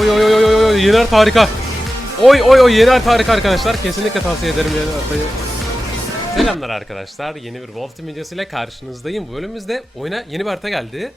Oy oy oy oy oy yeni harita harika. Oy oy oy yeni harika arkadaşlar. Kesinlikle tavsiye ederim yeni haritayı. Selamlar arkadaşlar. Yeni bir Wolf Team videosu ile karşınızdayım. Bu bölümümüzde oyuna yeni bir harita geldi.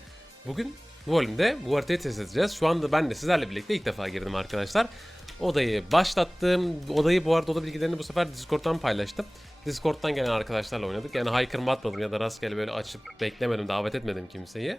Bugün bu bölümde bu haritayı test edeceğiz. Şu anda ben de sizlerle birlikte ilk defa girdim arkadaşlar. Odayı başlattım. Odayı bu arada oda bilgilerini bu sefer Discord'dan paylaştım. Discord'dan gelen arkadaşlarla oynadık. Yani haykırma atmadım ya da rastgele böyle açıp beklemedim, davet etmedim kimseyi.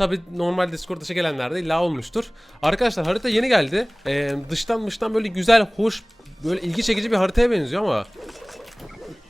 Tabi normal Discord dışı gelenler de olmuştur. Arkadaşlar harita yeni geldi. Ee, dıştan dıştan böyle güzel, hoş, böyle ilgi çekici bir haritaya benziyor ama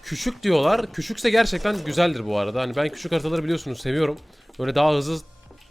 küçük diyorlar. Küçükse gerçekten güzeldir bu arada. Hani ben küçük haritaları biliyorsunuz seviyorum. Böyle daha hızlı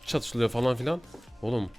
çatışılıyor falan filan. Oğlum.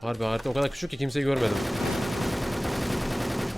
Harbi harita o kadar küçük ki kimseyi görmedim.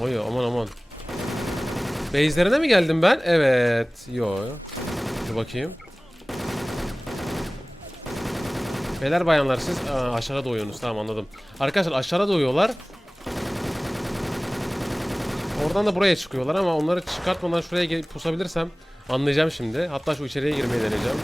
Oy aman aman. Base'lerine mi geldim ben? Evet. Yo. Dur bakayım. Beyler bayanlar siz Aa, aşağıda doğuyorsunuz tamam anladım. Arkadaşlar aşağıda doğuyorlar. Oradan da buraya çıkıyorlar ama onları çıkartmadan şuraya gelip pusabilirsem anlayacağım şimdi. Hatta şu içeriye girmeyi deneyeceğim.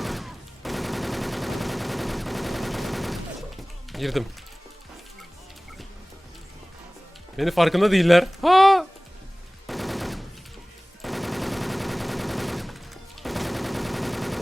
Girdim. Beni farkında değiller. Ha!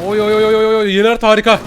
Oy oy oy oy oy harita harika.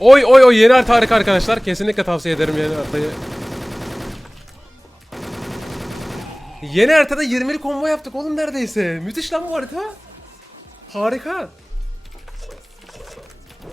Oy oy oy yeni harita harika arkadaşlar. Kesinlikle tavsiye ederim yeni haritayı. Yeni haritada 20'li combo yaptık oğlum neredeyse. Müthiş lan bu harita. Harika.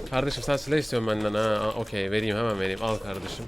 Kardeşim sen silah istiyorsun benden ha. Okey vereyim hemen vereyim. Al kardeşim.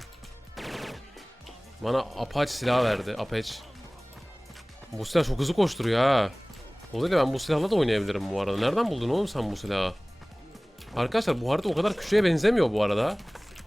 Bana Apache silah verdi. Apache. Bu silah çok hızlı koşturuyor ha. Dolayısıyla ben bu silahla da oynayabilirim bu arada. Nereden buldun oğlum sen bu silahı? Arkadaşlar bu harita o kadar küçüğe benzemiyor bu arada.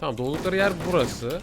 Tamam doğdukları yer burası.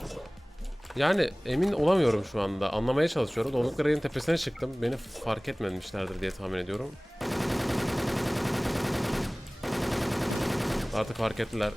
Yani emin olamıyorum şu anda. Anlamaya çalışıyorum. Doğdukları yerin tepesine çıktım. Beni fark etmemişlerdir diye tahmin ediyorum. Artık fark ettiler.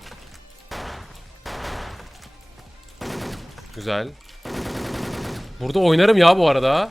Güzel. Burada oynarım ya bu arada.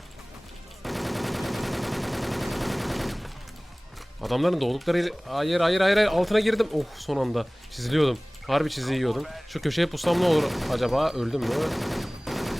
Adamların doğdukları. Hayır hayır hayır hayır altına girdim. Oh son anda. Çiziliyordum. Harbi çizi yiyordum. Şu köşeye pussam ne olur acaba? Öldüm mü?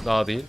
Daha değil.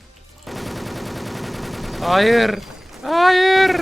Hayır. Hayır.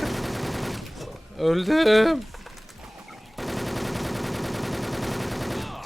Öldüm.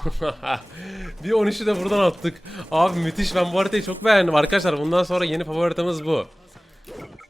bir 13'ü de buradan attık. Abi müthiş ben bu haritayı çok beğendim arkadaşlar. Bundan sonra yeni favori bu.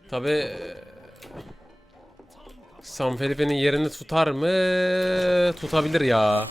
Tabi San Felipe'nin yerini tutar mı? Tutabilir ya.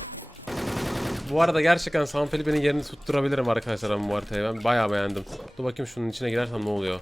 Bu arada gerçekten San Felipe'nin yerini tutturabilirim arkadaşlar ben bu haritayı. Ben bayağı beğendim. Dur bakayım şunun içine girersem ne oluyor?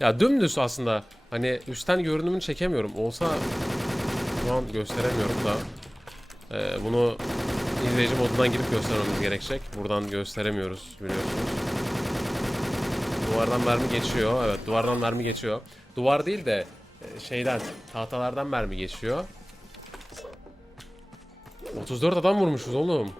Ya dümdüz aslında. Hani üstten görünümünü çekemiyorum. Olsa şu an gösteremiyorum da. Ee, bunu izleyici modundan girip göstermemiz gerekecek. Buradan gösteremiyoruz biliyorsunuz. Duvardan mermi geçiyor. Evet duvardan mermi geçiyor. Duvar değil de şeyden tahtalardan mermi geçiyor. 34 adam vurmuşuz oğlum.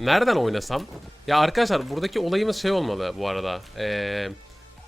Nereden oynasam? Ya arkadaşlar buradaki olayımız şey olmalı bu arada. Ee,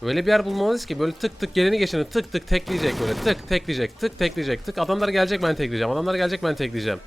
öyle bir yer bulmalıyız ki böyle tık tık geleni geçeni tık tık tekleyecek böyle tık tekleyecek tık tekleyecek tık adamlar gelecek ben tekleyeceğim adamlar gelecek ben tekleyeceğim.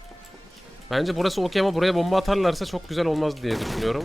Bence burası okey ama buraya bomba atarlarsa çok güzel olmaz diye düşünüyorum.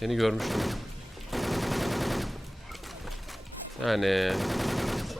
Seni görmüştüm. Yani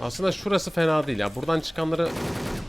aslında şurası fena değil ya. Buradan çıkanları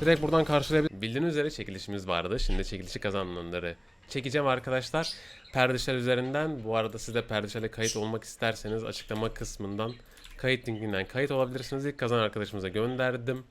direkt buradan karşılayabilir. Bildiğiniz üzere çekilişimiz vardı. Şimdi çekilişi kazananları çekeceğim arkadaşlar. Perdişel üzerinden. Bu arada siz de Perdişel'e kayıt olmak isterseniz açıklama kısmından kayıt linkinden kayıt olabilirsiniz. İlk kazanan arkadaşımıza gönderdim.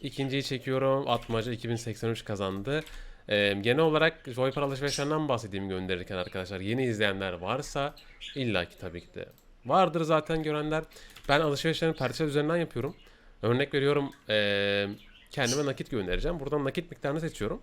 İkinciyi çekiyorum. Atmaca 2083 kazandı. Ee, genel olarak Joypar alışverişlerinden bahsedeyim gönderirken arkadaşlar. Yeni izleyenler varsa illaki tabii ki de vardır zaten görenler. Ben alışverişlerimi Perdişel üzerinden yapıyorum. Örnek veriyorum ee, kendime nakit göndereceğim. Buradan nakit miktarını seçiyorum.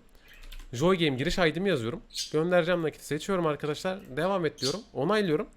Joy Game giriş ID'mi yazıyorum. Göndereceğim nakiti seçiyorum arkadaşlar. Devam et diyorum. Onaylıyorum.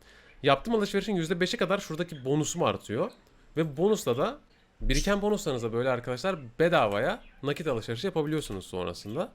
Yaptığım alışverişin %5'i kadar şuradaki bonusum artıyor. Ve bonusla da biriken bonuslarınızla böyle arkadaşlar bedavaya nakit alışverişi yapabiliyorsunuz sonrasında.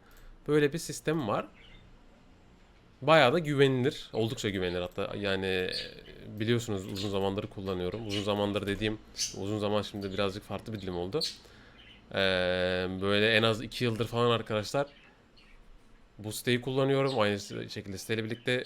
Böyle bir sistem var. Bayağı da güvenilir. Oldukça güvenilir hatta. Yani biliyorsunuz uzun zamandır kullanıyorum. Uzun zamandır dediğim uzun zaman şimdi birazcık farklı bir dilim oldu. Ee, böyle en az 2 yıldır falan arkadaşlar bu siteyi kullanıyorum. Aynı şekilde siteyle birlikte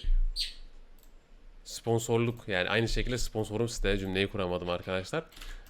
sponsorluk yani aynı şekilde sponsorum site cümleyi kuramadım arkadaşlar.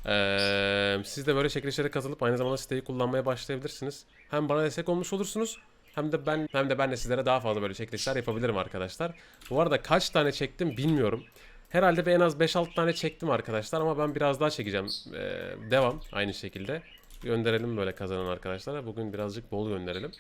Ee, siz de böyle çekilişlere katılıp aynı zamanda siteyi kullanmaya başlayabilirsiniz. Hem bana destek olmuş olursunuz hem de ben hem de ben de sizlere daha fazla böyle çekilişler yapabilirim arkadaşlar. Bu arada kaç tane çektim bilmiyorum. Herhalde bir en az 5-6 tane çektim arkadaşlar ama ben biraz daha çekeceğim. Ee, devam aynı şekilde. Gönderelim böyle kazanan arkadaşlara. Bugün birazcık bol gönderelim.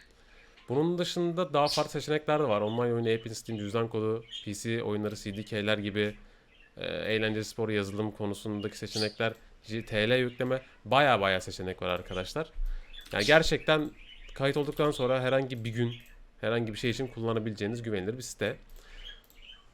Bunun dışında daha farklı seçenekler de var. Online oyunu, Epic Steam, cüzdan kodu, PC oyunları, CDK'ler gibi e, eğlence spor yazılım konusundaki seçenekler, TL yükleme baya baya seçenek var arkadaşlar. Yani gerçekten kayıt olduktan sonra herhangi bir gün herhangi bir şey için kullanabileceğiniz güvenilir bir site.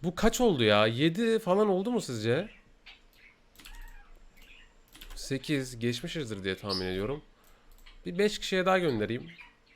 Bu kaç oldu ya? 7 falan oldu mu sizce? 8 geçmişizdir diye tahmin ediyorum. Bir 5 kişiye daha göndereyim.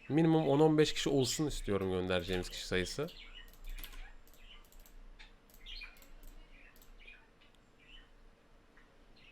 Minimum 10-15 kişi olsun istiyorum göndereceğimiz kişi sayısı.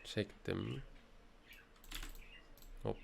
Çektim. Hop.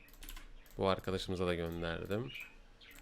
Bu arkadaşımıza da gönderdim.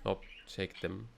Hop çektim.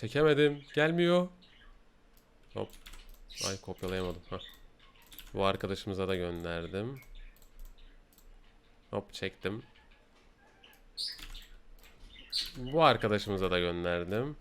Çekemedim. Gelmiyor. Hop. Ay kopyalayamadım. Hah. Bu arkadaşımıza da gönderdim. Hop çektim. Bu arkadaşımıza da gönderdim.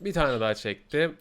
Bir tane daha çektim.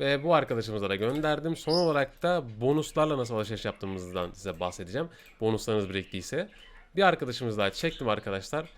Ve bu arkadaşımıza da gönderdim. Son olarak da bonuslarla nasıl alışveriş yaptığımızdan size bahsedeceğim. Bonuslarınız biriktiyse. Bir arkadaşımız daha çektim arkadaşlar.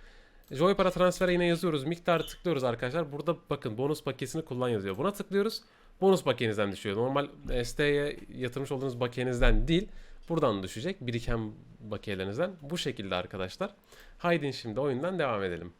Joy para transfere yine yazıyoruz. Miktarı tıklıyoruz arkadaşlar. Burada bakın bonus paketini kullan yazıyor. Buna tıklıyoruz. Bonus paketinizden düşüyor. Normal ST'ye yatırmış olduğunuz bakiyenizden değil. Buradan düşecek. Biriken bakiyelerinizden. Bu şekilde arkadaşlar. Haydi şimdi oyundan devam edelim.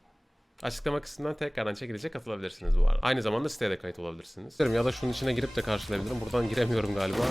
Açıklama kısmından tekrardan çekilişe katılabilirsiniz bu arada. Aynı zamanda siteye de kayıt olabilirsiniz. Ya da şunun içine girip de karşılayabilirim. Buradan giremiyorum galiba.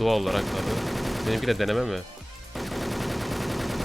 Doğal olarak tabii. Benimki de deneme mi?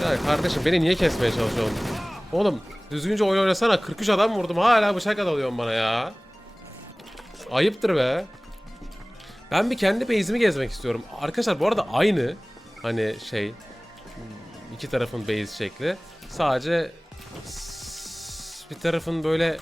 Ya kardeşim beni niye kesmeye çalışıyorsun? Oğlum düzgünce oyun oynasana. 43 adam vurdum. Hala bıçak alıyorsun bana ya. Ayıptır be. Ben bir kendi base'imi gezmek istiyorum. Arkadaşlar bu arada aynı. Hani şey iki tarafın base şekli. Sadece bir tarafın böyle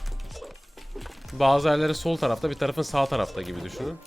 bazı yerleri sol tarafta, bir tarafın sağ tarafta gibi düşünün.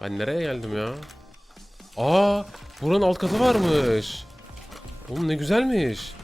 Ben nereye geldim ya? Aa, buranın alt katı varmış. Oğlum ne güzelmiş.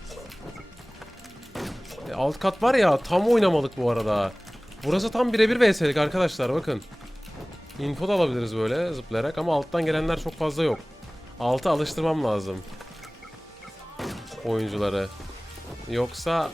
E, alt kat var ya tam oynamalık bu arada. Burası tam birebir VS'lik arkadaşlar bakın. Info da alabiliriz böyle zıplayarak ama alttan gelenler çok fazla yok. Altı alıştırmam lazım. Oyuncuları. Yoksa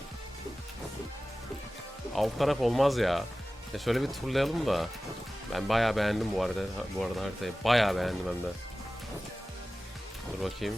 alt taraf olmaz ya. Ya şöyle bir turlayalım da. Ben bayağı beğendim bu arada bu arada haritayı. Bayağı beğendim hem de. Dur bakayım.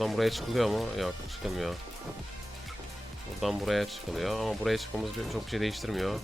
Buradan buraya çıkılıyor mu? Yok çıkılmıyor. Buradan buraya çıkılıyor ama buraya çıkmamız çok bir şey değiştirmiyor.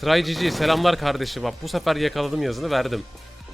Try selamlar kardeşim. Bak bu sefer yakaladım yazını verdim.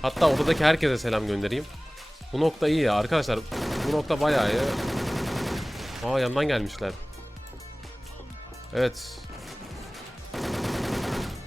Hatta odadaki herkese selam göndereyim. Bu nokta iyi ya arkadaşlar. Bu nokta bayağı iyi. Aa yandan gelmişler. Evet.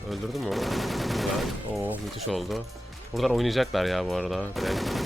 Öldürdün mü onu? Güzel. Oo müthiş oldu. Buradan oynayacaklar ya bu arada. Direkt.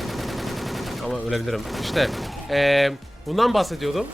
Ama ölebilirim. İşte eee, bundan bahsediyordum.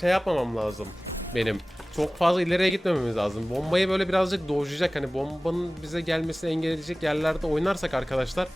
Şey yapmamam lazım benim. Çok fazla ileriye gitmememiz lazım. Bombayı böyle birazcık dojlayacak. Hani bombanın bize gelmesini engelleyecek yerlerde oynarsak arkadaşlar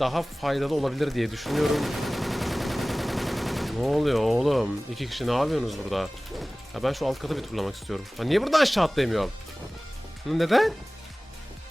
daha faydalı olabilir diye düşünüyorum. Ne oluyor oğlum? İki kişi ne yapıyorsunuz burada? Ya ben şu alt katı bir turlamak istiyorum. Ha niye buradan aşağı atlayamıyorum? Neden?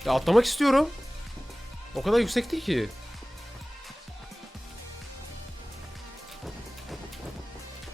Ya atlamak istiyorum. O kadar yüksek değil ki.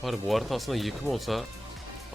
Var bu harita aslında yıkım olsa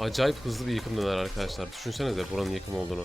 acayip hızlı bir yıkım döner arkadaşlar. Düşünsenize buranın yıkım olduğunu.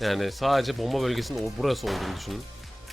Yani sadece bomba bölgesinin burası olduğunu düşünün.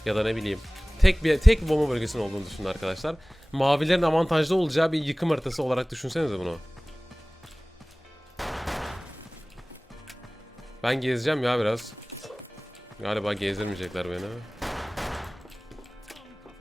Ya da ne bileyim. Tek bir tek bomba bölgesinin olduğunu düşünün arkadaşlar. Mavilerin avantajlı olacağı bir yıkım haritası olarak düşünsenize bunu. Ben gezeceğim ya biraz. Galiba gezdirmeyecekler beni.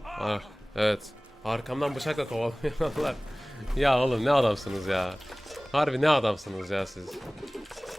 Ah, evet. Arkamdan bıçakla kovalıyorlar. ya oğlum ne adamsınız ya. Harbi ne adamsınız ya siz.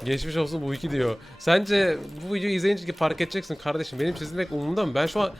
Geçmiş olsun bu iki diyor. Sence bu videoyu izleyince ki fark edeceksin kardeşim. Benim çizilmek umurumda mı? Ben şu an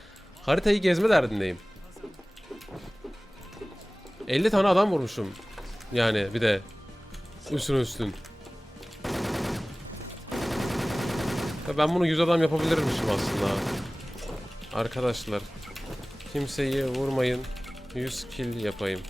haritayı gezme derdindeyim. 50 tane adam vurmuşum. Yani bir de üstün. Ya ben bunu 100 adam yapabilirmişim aslında. Arkadaşlar. Kimseyi vurmayın. 100 kill yapayım.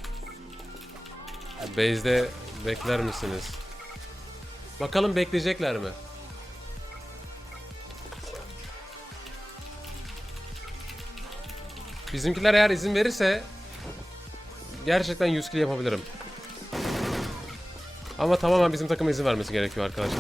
Base'de bekler misiniz? Bakalım bekleyecekler mi? Bizimkiler eğer izin verirse gerçekten 100 kill yapabilirim. Ama tamamen bizim takıma izin vermesi gerekiyor arkadaşlar.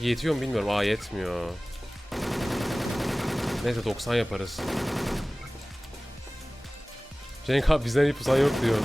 Yetiyor mu bilmiyorum. Aa yetmiyor. Neyse 90 yaparız. Cenk abi bizden iyi pusan yok diyor.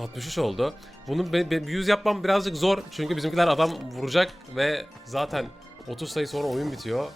63 oldu. Bunu be, be, 100 yapmam birazcık zor. Çünkü bizimkiler adam vuracak ve zaten 30 sayı sonra oyun bitiyor.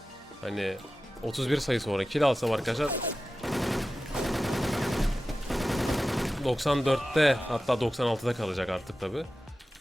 Hani 31 sayı sonra kill alsam arkadaşlar 94'te hatta 96'da kalacak artık tabi.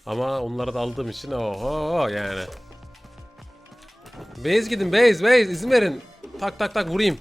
Ama onları da aldığım için oho yani. Base gidin base base izin verin. Tak tak tak vurayım.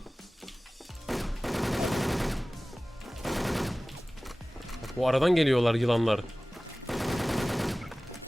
Bu aradan geliyorlar yılanlar.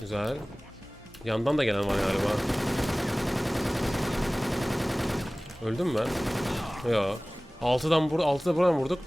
Güzel. Yandan da gelen var galiba. Öldüm mü ben? Yo. 6'dan bur 6'da buradan vurduk.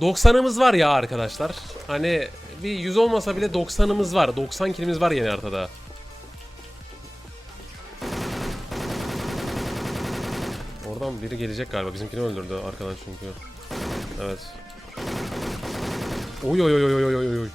90'ımız var ya arkadaşlar. Hani bir 100 olmasa bile 90'ımız var. 90 kilimiz var yeni haritada. Oradan biri gelecek galiba. Bizimkini öldürdü arkadan çünkü. Evet. Oy oy oy oy oy oy oy.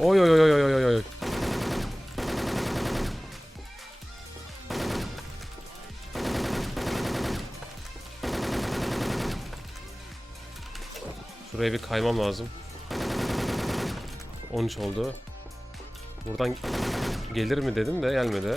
Oy oy oy oy oy oy oy. Şuraya bir kaymam lazım. 13 oldu. Buradan gelir mi dedim de gelmedi.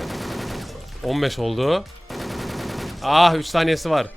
15 oldu. Ah 3 saniyesi var.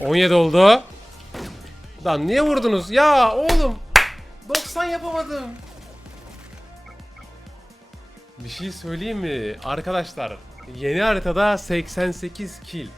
17 oldu. Lan niye vurdunuz? Ya oğlum. 90 yapamadım. Bir şey söyleyeyim mi? Arkadaşlar yeni haritada 88 kill.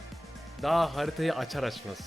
Daha haritayı açar açmaz.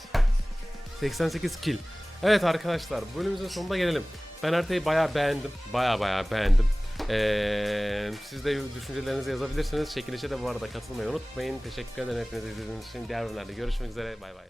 88 kill. Evet arkadaşlar bölümümüzün sonuna gelelim. Ben haritayı bayağı beğendim. Bayağı bayağı beğendim. Ee, siz de düşüncelerinizi yazabilirsiniz. Çekilişe de bu arada katılmayı unutmayın. Teşekkür ederim hepinize izlediğiniz için. Diğer bölümlerde görüşmek üzere. Bay bay.